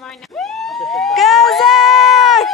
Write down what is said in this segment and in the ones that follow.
mine now. Go, Zach!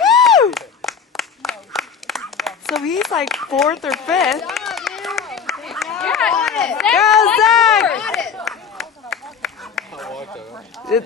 Woo! So he's like fourth or fifth. Go, Zach!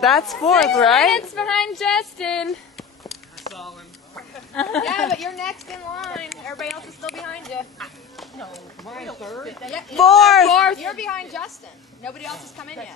That's fourth, right? It's behind Justin. yeah, but you're next in line. Everybody else is still behind you third? Fourth. Fourth. You're behind Justin. Nobody else has come in yet.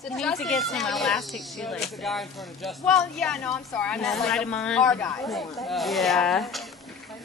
So We need to get some now- elastic There's shoelaces. the guy in front of Justin. Well, yeah, no, I'm sorry. I meant like him on. our guys. Yeah.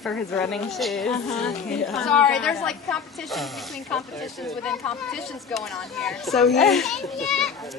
For his running shoes. Uh-huh. Sorry, there's like competitions between competitions within competitions going on here. So he's,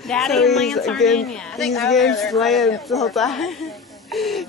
Daddy so and he's Lance aren't in against, yet. he's against Lance the whole time.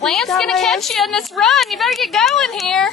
Lance Come gonna on. catch you in this run. You better get going here.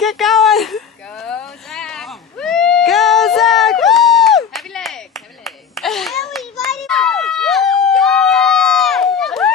Get going. Go, Zach. Woo! Go, Zach. Woo! Heavy legs, heavy legs.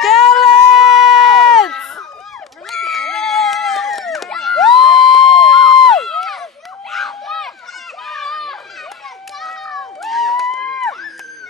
Go, Lance!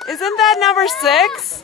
Isn't that number six?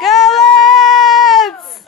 Go, Lance!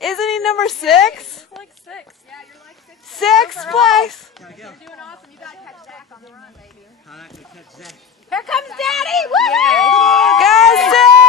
Isn't he number six? Like six. Yeah, you're like six. Sixth place. You're doing awesome. You gotta catch Zach on the run, baby. I'm not gonna catch Zach. Here comes Daddy! Woo! Go, Steve!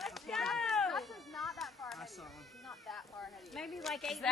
Let's go! Justin's not that far ahead of you. He's not that far ahead of you. Maybe like eight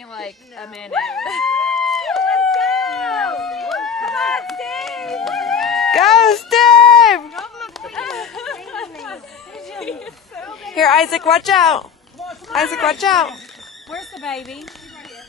Zach's minutes. only like a minute. Let's go! Come on, Steve! Go, Steve! Here, Isaac, watch out. Isaac, watch out. Where's the baby?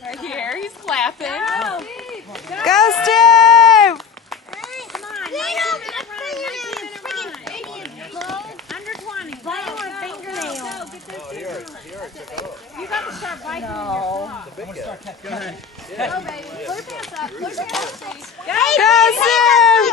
Right here, he's clapping. Go, Steve! Come on, 19 minute run, 19 minute run. Under 20. Play on fingernail. You got to start biting in your claw. Go ahead. Go, baby. Put your pants up. Put your pants up. Go, Steve!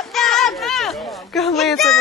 Go, Lance, I.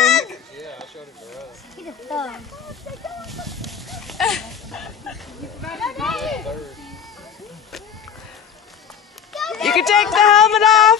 You can take the helmet off.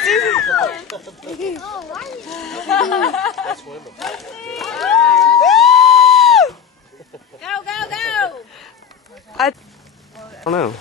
Steve. Woo! Go, go, go! I don't know.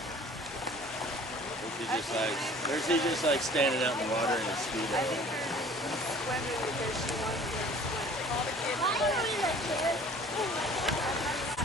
He just like, there's he just like standing out in the water in his speedo.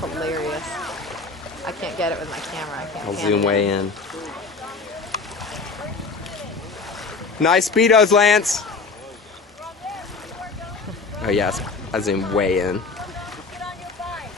Hilarious. I can't get it with my camera. I can't. I'll zoom it. way in. Nice speedos, Lance. Oh yes, I zoom way in. Get on your bike.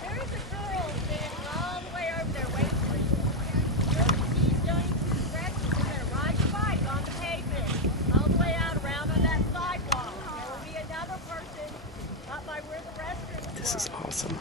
There's a girl standing all the way over there waiting for you. She's doing some stretches. You're going to ride your bike on the pavement all the way out around on that sidewalk. There will be another person up by where the restroom This is awesome. And then she's going to lead you around the parking lot. You're going to ride your bike all the way through the parking lot and through the transit and where the parents and the other adults. Get is awesome.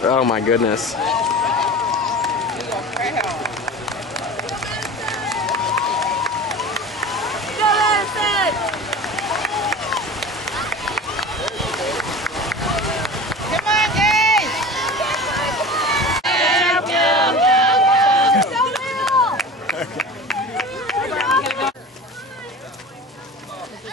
Oh my goodness.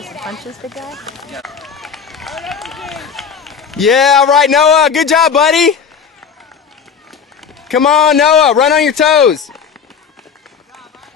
Throw some punches, big guy? Yeah, all right, Noah. Good job, buddy. Come on, Noah. Run on your toes.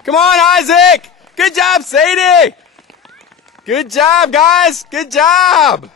Come on, Isaac. Good job, Sadie. Good job, guys. Good job.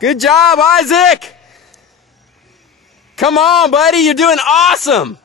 Good job, Isaac. Come on, buddy. You're doing awesome.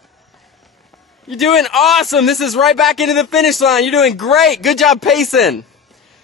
You're doing awesome. This is right back into the finish line. You're doing great. Good job pacing.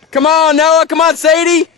Come on, Noah. Come on, Sadie.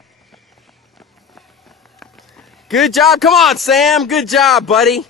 Good job. Come on, Sam. Good job, buddy.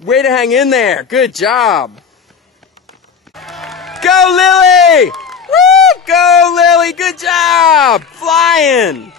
Way to hang in there. Good job. Go, Lily. Woo! Go, Lily. Good job. Flying.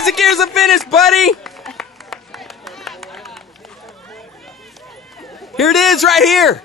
Isaac, here's the finish, buddy. Here it is, right here.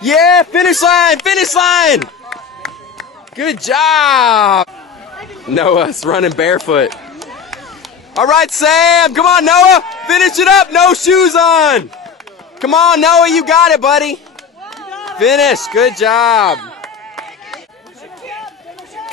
Yeah, finish line, finish line. Good job. Noah's running barefoot. All right, Sam. Come on, Noah. Finish it up. No shoes on. Come on, Noah. You got it, buddy. Finish. Good job.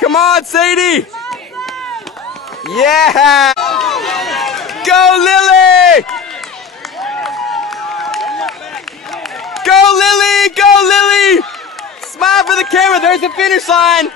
Come on, Sadie. Yeah. Go, Lily. Go, Lily. Go, Lily. Smile for the camera. There's the finish line.